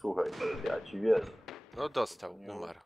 Słuchaj, ja ci wierzę. No dostał, umarł.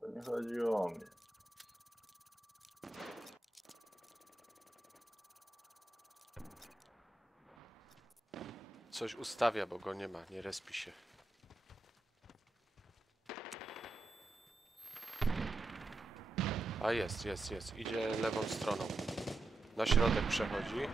To nie chodzi o mnie. Coś ustawia, bo go nie ma, nie respi się. A jest, jest, jest. Idzie lewą stroną. Na środek przechodzi.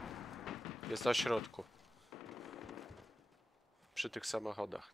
Jest na środku. Przy tych samochodach.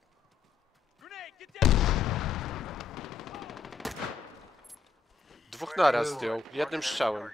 Dwóch naraz zdjął, jednym strzałem.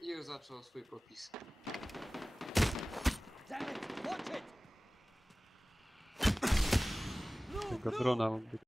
I już zaczął swój popis. Tego drona mógłby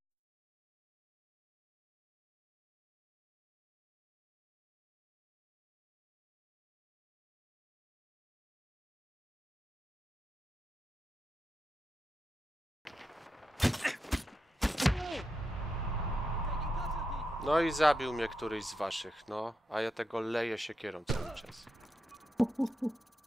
No i zabił mnie któryś z waszych, no. A ja tego leję siekierą cały czas.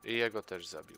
I jego też zabił.